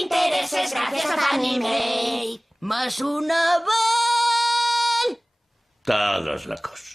intereses gracias a anime. Más una van. Todos locos.